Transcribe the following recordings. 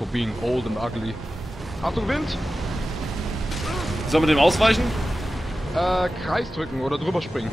for being old and ugly. Achtung, Wind! Sollen wir dem ausweichen? Äh, Kreis drücken oder drüber springen.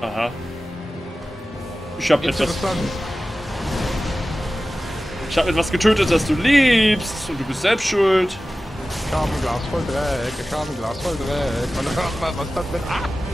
Aha. Ich hab etwas, ich hab etwas getötet, das du liebst. Und du bist selbst schuld. Ich habe ein Glas voll Dreck, ich habe ein Glas voll Dreck. Dann hört man, was das mit... Ah!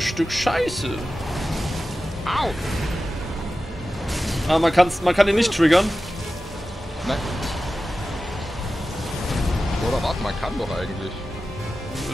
Mieses Stück Scheiße. Au! Ah, man, kann's, man kann ihn nicht triggern. Nein. Oder warte, man kann doch eigentlich.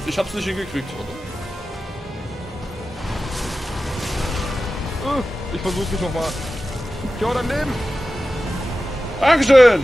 Ich hab's nicht hingekriegt. Äh, Ich versuch's nicht nochmal. Ja, dein Leben! Dankeschön!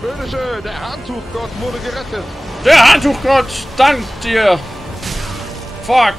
Bitteschön, der Handtuchgott wurde gerettet. Der Handtuchgott dankt dir! Fuck!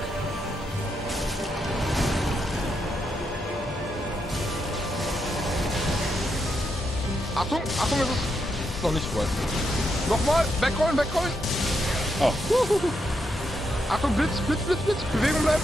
Achtung, Achtung, es ist noch nicht weit. Nochmal, wegrollen, wegrollen. Oh. Achtung, Blitz, Blitz, Blitz, Blitz. Bewegung bleiben.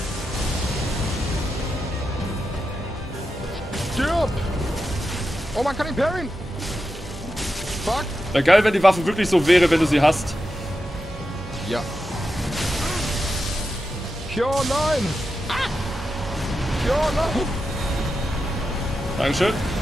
Stirb. Oh, man kann ihn parryen. Fuck. Wäre geil, wenn die Waffe wirklich so wäre, wenn du sie hast. Ja. Ja, nein. Ah. Ja, nein. Dankeschön.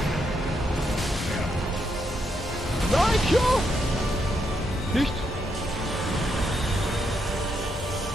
Nein, ja. Nicht.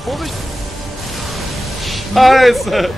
Vorsicht. Scheiße!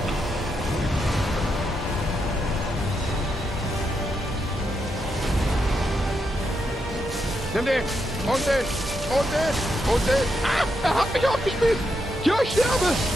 Nimm den! Und den! Und den! Und den! Ah! Er hat mich aufgespielt! Ja, ich sterbe!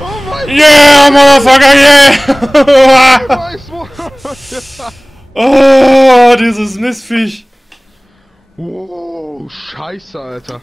Oh mein Yeah, Motherfucker, yeah! Oh, dieses Mistviech. Wow, scheiße, Alter.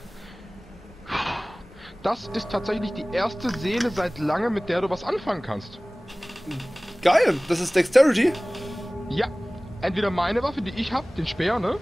Das ist tatsächlich die erste Seele seit langem, mit der du was anfangen kannst. Geil, das ist Dexterity. Ja, entweder meine Waffe, die ich hab, den Speer, ne?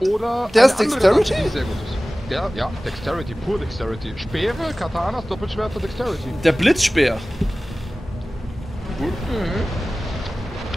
Oder Der ist Dexterity? Waffe, die sehr gut ist. Der, ja, Dexterity, pur Dexterity. Speere, Katanas, Doppelschwerter, Dexterity. Der Blitzspeer.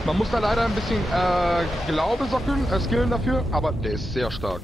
Man muss da leider ein bisschen äh, Glaube sockeln, äh, skillen dafür, aber der ist sehr stark.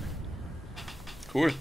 Cool.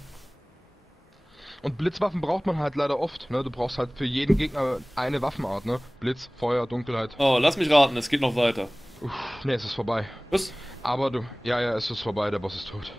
Und Blitzwaffen braucht man halt leider oft, ne? Du brauchst halt für jeden Gegner eine Waffenart, ne? Blitz, Feuer, Dunkelheit. Oh, lass mich raten, es geht noch weiter. Uff, ne, es ist vorbei. Was? Aber du, ja, ja, es ist vorbei, der Boss ist tot.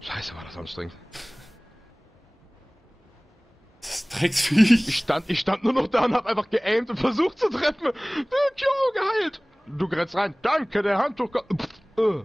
Scheiße, war das anstrengend. Das Drecksviech. Ich stand, ich stand nur noch da und hab einfach geaimt und versucht zu treffen. Tjo, geheilt. Du rennst rein. Danke, der Handtuchgott. Äh.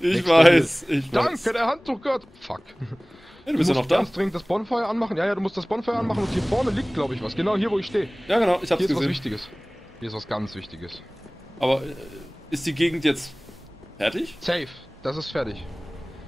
Ich Explodiert. weiß, ich Danke, weiß. der Handtuchgott. Fuck. Ja, du bist ja noch musst da. ganz dringend das Bonfire anmachen. Ja, ja, du musst das Bonfire anmachen und hier vorne liegt, glaube ich, was. Genau hier, wo ich stehe. Ja, genau, ich hab's Hier ist was gesehen. Wichtiges. Hier ist was ganz Wichtiges. Aber äh, ist die Gegend jetzt fertig? Safe. Das ist fertig.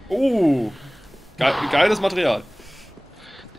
Oh, ge geiles Material.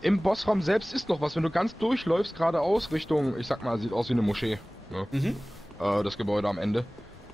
Im Bossraum selbst ist noch was. Wenn du ganz durchläufst, geradeaus, Richtung, ich sag mal, sieht aus wie eine Moschee. Ne? Mhm. Äh, das Gebäude am Ende. Äh,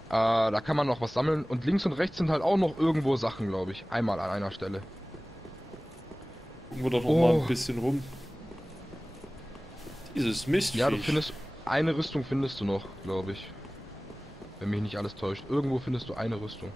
da kann man noch was sammeln. Und links und rechts sind halt auch noch irgendwo Sachen, glaube ich. Einmal an einer Stelle. Gucken wir doch noch Oh. mal ein bisschen rum. Dieses Mistviech. Ja, du findest. Eine Rüstung findest du noch, glaube ich. Wenn mich nicht alles täuscht. Irgendwo findest du eine Rüstung.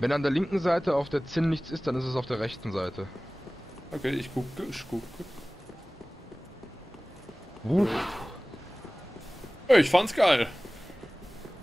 Wenn an der linken Seite auf der Zinn nichts ist, dann ist es auf der rechten Seite. Okay, ich gucke, ich gucke. Uff, Hey, ich fand's geil.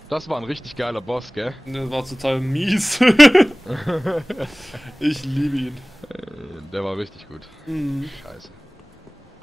das war ein richtig geiler Boss, gell? Der war total mies. ich liebe ihn. Der war richtig gut. Mhm. Scheiße.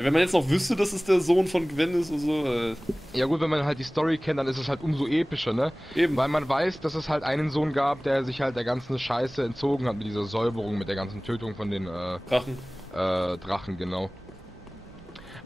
Wenn man jetzt noch wüsste, dass es der Sohn von Gwen ist und so, äh, Ja gut, wenn man halt die Story kennt, dann ist es halt umso epischer, ne? eben. Weil man weiß, dass es halt einen Sohn gab, der sich halt der ganzen Scheiße entzogen hat mit dieser Säuberung, mit der ganzen Tötung von den äh, Drachen. äh, Drachen, genau.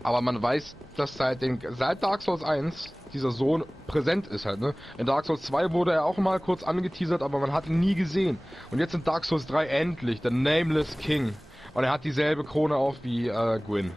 Aber man weiß, dass seit, den, seit Dark Souls 1 dieser Sohn präsent ist halt, ne? In Dark Souls 2 wurde er auch mal kurz angeteasert, aber man hat ihn nie gesehen. Und jetzt in Dark Souls 3 endlich, der Nameless King. Und er hat dieselbe Krone auf wie äh, Gwyn.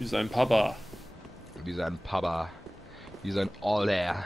Wie sein Papa. Wie sein Papa. Wie sein Alter.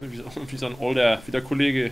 Wie, wie so ein Older, wie der Kollege.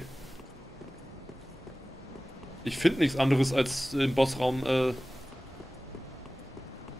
Ich finde nichts anderes als im Bossraum. Äh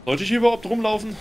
Sollte ich hier überhaupt rumlaufen?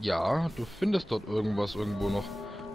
Ja, du findest dort irgendwas irgendwo noch.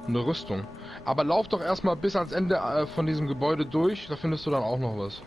Eine Rüstung. Aber lauf doch erstmal bis ans Ende äh, von diesem Gebäude durch, da findest du dann auch noch was.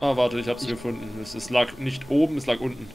Ah, warte, ich hab's gefunden. Es, es lag nicht oben, es lag unten.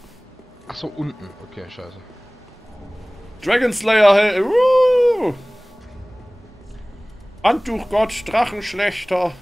Ach so, unten. Okay, scheiße. Dragon Slayer, hey, uh! Handtuchgott, Drachenschlechter.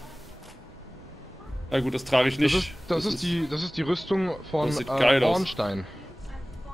Na gut, das trage ich nicht. Das ist, das ist die, das ist die Rüstung von Das sieht äh, aus.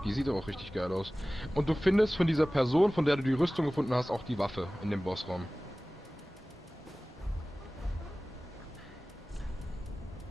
Die sieht auch richtig geil aus. Und du findest von dieser Person, von der du die Rüstung gefunden hast, auch die Waffe in dem Bossraum.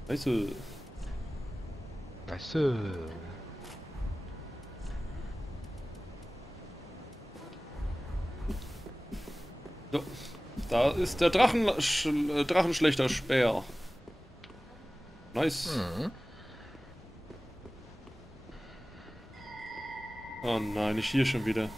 Scheiße. Nice. So. Da ist der Drachen, Sch äh, Drachenschlechter Speer. Nice. Mhm. Oh nein, nicht hier schon wieder.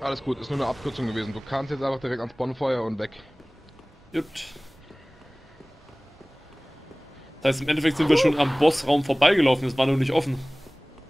Alles gut, ist nur eine Abkürzung gewesen. Du kannst jetzt einfach direkt ans Bonfeuer und weg. Gut. Das heißt, im Endeffekt sind wir schon am Bossraum vorbeigelaufen, es war nur nicht offen.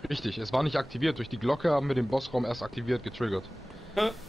Richtig, es war nicht aktiviert. Durch die Glocke haben wir den Bossraum erst aktiviert, getriggert.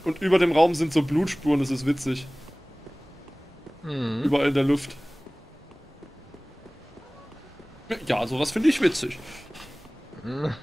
Und über dem Raum sind so Blutspuren, das ist witzig. Mhm. Überall in der Luft. Ja, sowas finde ich witzig. Mhm.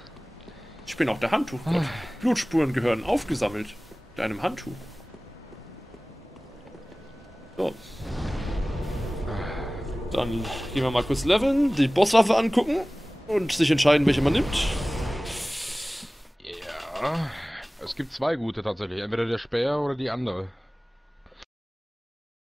Ich bin auch der Handtuchgott. Blutspuren gehören aufgesammelt. Mit einem Handtuch. So. Dann gehen wir mal kurz leveln, die Bosswaffe angucken und sich entscheiden, welche man nimmt. Ja. Es gibt zwei gute tatsächlich. Entweder der Speer oder die andere.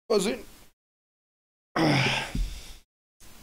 Mal sehen.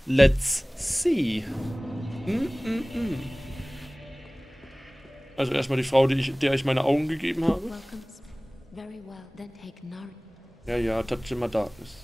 Let's see. Mm, mm, mm. Also erstmal die Frau, die ich, der ich meine Augen gegeben habe. Ja, ja, touch my darkness.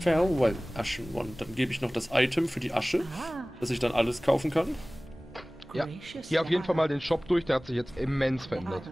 Farewell, One. Dann gebe ich noch das Item für die Asche, dass ich dann alles kaufen kann. Ja. Hier auf jeden Fall mal den Shop durch, der hat sich jetzt immens verändert.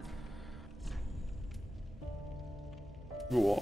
Ja, ja,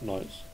nice.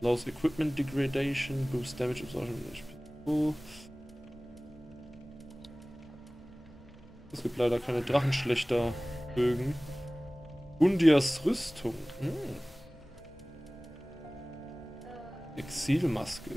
Lows Equipment Degradation, Boost Damage Absorption. Oh. Es gibt leider keine Drachenschlechter-Bögen. Undias Rüstung. Hm. Exilmaske.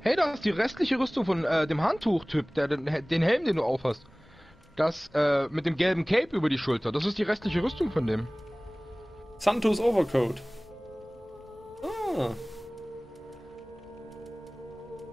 Hey, da ist die restliche Rüstung von äh, dem Handtuch-Typ, der den, den Helm, den du aufhast. Das äh, mit dem gelben Cape über die Schulter. Das ist die restliche Rüstung von dem. Santos Overcoat. Ah.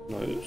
Nice.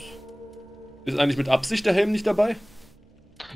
Ist eigentlich mit Absicht der Helm nicht dabei?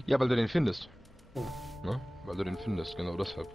Ja, weil du den findest. Oh. Ne? Weil du den findest, genau deshalb.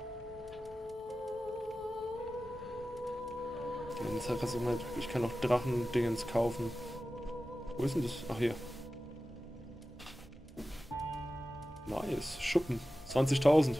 Jetzt hat das immer- Ich kann auch Drachendingens kaufen. Wo ist denn das? Ach hier. Nice. Schuppen. 20.000.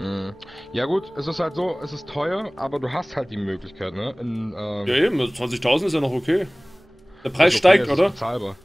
Mhm. Ja gut, es ist halt so, es ist teuer, aber du hast halt die Möglichkeit, ne? In, ähm, Ja eben, also 20.000 ist ja noch okay. Der Preis ist okay, steigt, es ist oder? Bezahlbar.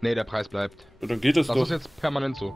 Nee, der Preis bleibt. Ja, dann geht das, Das doch. ist jetzt permanent so.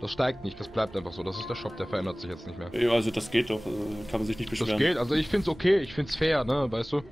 Das steigt nicht, das bleibt einfach so. Das ist der Shop, der verändert sich jetzt nicht mehr. Ja, also das geht doch. Also kann man sich nicht Das beschweren. geht, also ich find's okay, ich find's fair, ne, weißt du?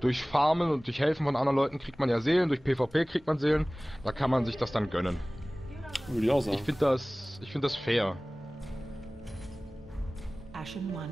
Durch Farmen und durch Helfen von anderen Leuten kriegt man ja Seelen, durch PvP kriegt man Seelen, da kann man sich das dann gönnen. Würde ich auch sagen. Ich find das, ich find das fair. Ashen One.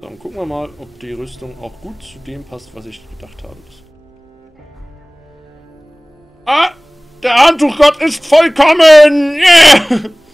Dann gucken wir mal, ob die Rüstung auch gut zu dem passt, was ich gedacht habe. Der Handtuchgott ist vollkommen! Yeah!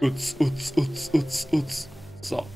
Utz, utz, utz, utz, utz. So.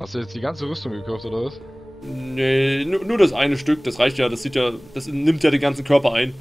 Hast du jetzt die ganze Rüstung gekauft, oder was? Nee, nur, nur das eine Stück, das reicht ja, das sieht ja, das nimmt ja den ganzen Körper ein.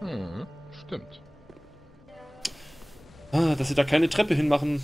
Hm, stimmt. Ah, dass sie da keine Treppe hinmachen,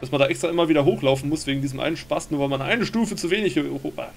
dass man da extra immer wieder hochlaufen muss wegen diesem einen Spaß, nur weil man eine Stufe zu wenig hoch... Ah,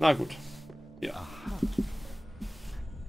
Na gut. Ja.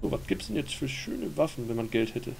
So, was gibt's denn jetzt für schöne Waffen, wenn man Geld hätte?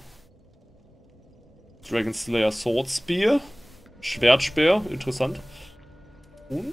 Dragon Slayer Sword Spear. Schwertspeer, interessant. Und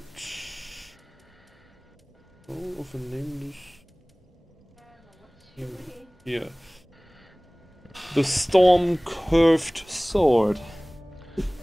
Oh, auf nämlich. Hier. The Storm Curved Sword.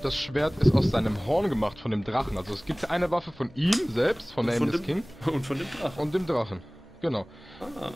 Das Schwert ist aus seinem Horn gemacht von dem Drachen. Also es gibt eine Waffe von ihm selbst, von Nameless King Und von dem Drachen. und dem Drachen. Genau. Ah.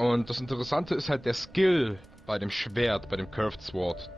Und das Interessante ist halt der Skill bei dem Schwert, bei dem Curved Sword.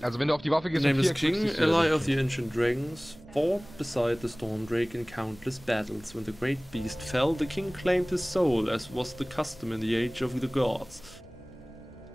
Also wenn du auf die Waffe gehst, Nameless viereckst, King, ally das. of the ancient dragons, fought beside the storm drake in countless battles. When the great beast fell, the king claimed his soul, as was the custom in the age of the gods.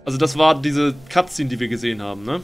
Also das war diese Cutscene, die wir gesehen haben, ne?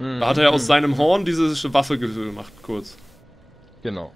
Mhm. Da hat er aus seinem Horn diese Waffe ge- gemacht, kurz. Genau.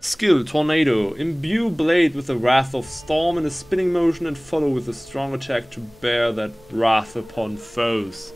Skill, Tornado. Imbue blade with the wrath of storm in a spinning motion and follow with a strong attack to bear that wrath upon foes.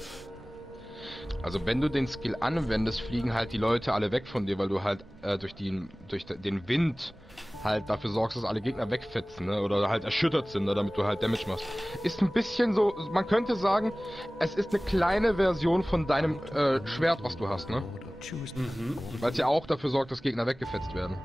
Also wenn du den Skill anwendest, fliegen halt die Leute alle weg von dir, weil du halt äh, durch, den, durch de- den Wind halt dafür sorgst, dass alle Gegner wegfetzen, ne? Oder halt erschüttert sind, ne? damit du halt Damage machst. Ist ein bisschen so, man könnte sagen, es ist eine kleine Version von deinem äh, Schwert, was du hast, ne? Weil es ja auch dafür sorgt, dass Gegner weggefetzt werden.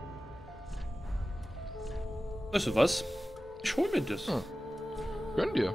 Weißt du was? Ich hol mir das. Hm. Gönn dir.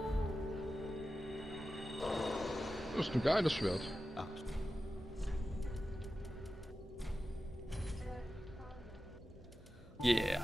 Das ist ein geiles Schwert. Yeah.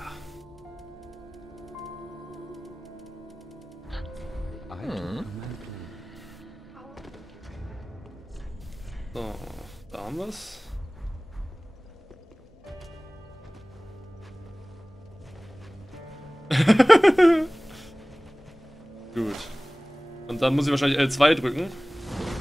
So, da haben wir's. Und dann muss ich wahrscheinlich L2 drücken.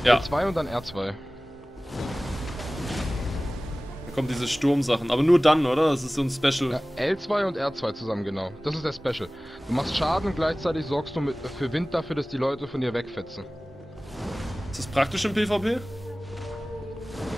Ja, L2 und dann R2. dann kommen diese Sturmsachen. Aber nur dann, oder? Das ist so ein Special. Ja, L2 und R2 zusammen, genau. Das ist der Special. Du machst Schaden, gleichzeitig sorgst du mit, für Wind dafür, dass die Leute von dir wegfetzen. Ist das praktisch im PvP?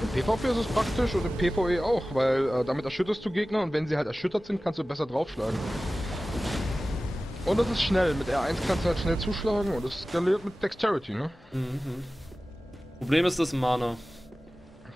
Im PvP ist es praktisch und im PvE auch, weil äh, damit erschütterst du Gegner und wenn sie halt erschüttert sind, kannst du besser draufschlagen. Und das ist schnell. Mit R1 kannst du halt schnell zuschlagen und es skaliert mit Dexterity, ne? Problem ist das Mana.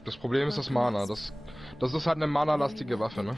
Das Problem ist das Mana. Das, das ist halt eine mana-lastige Waffe, ne?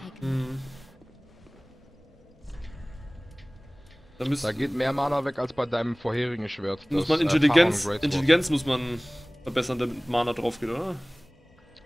Da müsst, Da geht mehr Mana weg als bei deinem vorherigen Schwert. muss das, man Intelligenz. Intelligenz muss man verbessern, damit Mana drauf geht, oder?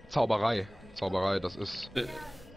Zauberei. Zauberei, das ist. Äh,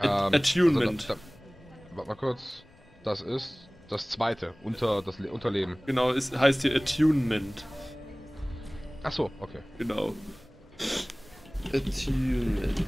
Ähm, At Attunement. Also da, da, warte mal kurz. Das ist das zweite, unter das Le Unterleben. Genau, es heißt hier Attunement. Ach so, okay. Genau. Attunement.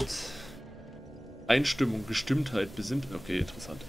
Einstimmung, Gestimmtheit, Besinnt. Okay, interessant.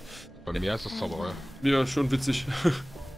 Bei mir ist das Zauberei. Ja, schon witzig.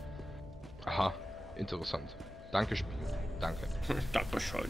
Aha, interessant. Danke, Spiel. Danke. Dankeschön.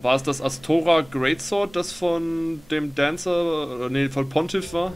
War es das Astora Greatsword, das von dem Dancer, oder nee, von Pontiff war?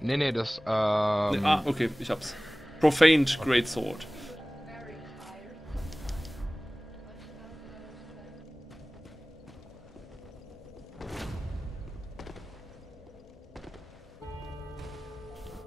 Nee, nee, das, ähm. Nee, ah, okay, ich hab's. Profaned Greatsword.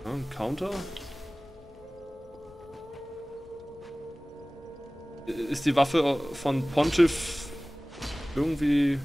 Ja, ein Counter. Ist die Waffe von Pontiff irgendwie.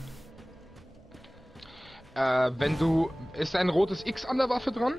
Äh, wenn du. Ist ein rotes X an der Waffe dran?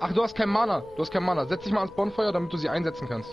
Ach, du hast kein Mana. Du hast kein Mana. Setz dich mal ans Bonfeuer, damit du sie einsetzen kannst.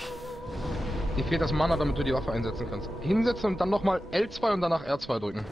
Dir fehlt das Mana, damit du die Waffe einsetzen kannst. Hinsetzen und dann nochmal L2 und danach R2 drücken.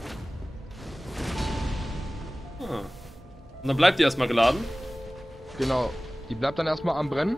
Ah. Und dann bleibt die erstmal geladen. Genau. Die bleibt dann erstmal am Brennen,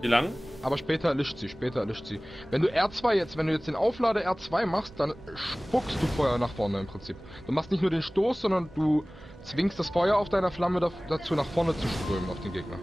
Wie lang? aber später erlischt sie. Später erlischt sie. Wenn du R2 jetzt, wenn du jetzt den Auflader R2 machst, dann spuckst du Feuer nach vorne im Prinzip. Du machst nicht nur den Stoß, sondern du zwingst das Feuer auf deiner Flamme da- dazu, nach vorne zu strömen auf den Gegner.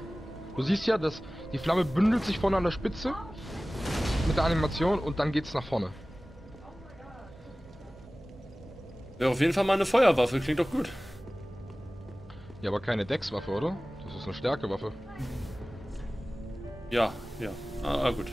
Du siehst ja, dass die Flamme bündelt sich vorne an der Spitze mit der Animation und dann geht's nach vorne. Wäre auf jeden Fall mal eine Feuerwaffe, klingt doch gut. Ja, aber keine Deckswaffe, oder? Das ist eine Stärkewaffe. Ja, ja. Ah, ah, gut.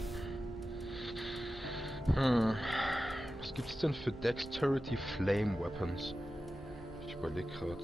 Hm. Was gibt's denn für Dexterity Flame Weapons? Ich überlege gerade.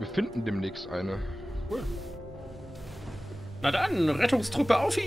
Wir finden demnächst eine. Cool. Na dann, Rettungstruppe auf!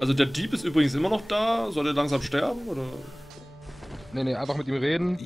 Also der Dieb ist übrigens immer noch da. Soll er langsam sterben, oder? Nee, nee, einfach mit ihm reden.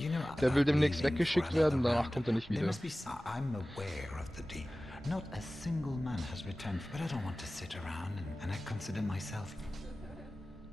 Der will I've demnächst weggeschickt werden, danach kommt er nicht wieder. I'm aware of the deep. Not a single man has returned, but I don't want to sit around and, and I consider myself.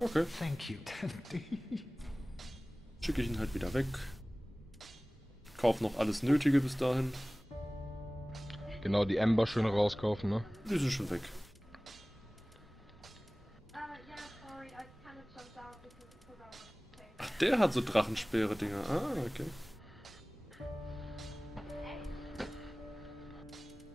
Okay. Thank you. Schicke ich ihn halt wieder weg. Kauf noch alles Nötige bis dahin. Genau, die Ember schön rauskaufen, ne? Die sind schon weg. Ach, der hat so Drachenspeere-Dinger. Ah, okay.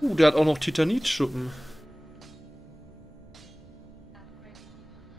Uh, der hat auch noch Titanitschuppen.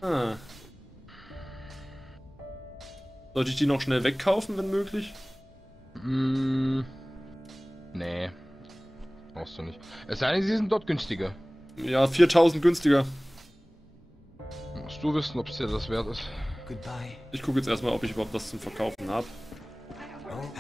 Ah. Sollte ich die noch schnell wegkaufen, wenn möglich? Mm, nee. Brauchst du nicht. Es sei denn, sie sind dort günstiger. Ja, 4000 günstiger. Musst du wissen, ob es dir das wert ist. Goodbye. Ich gucke jetzt erstmal, ob ich überhaupt was zum Verkaufen habe. Oh,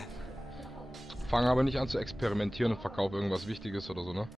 Fang aber nicht an zu experimentieren und verkauf irgendwas Wichtiges oder so, ne?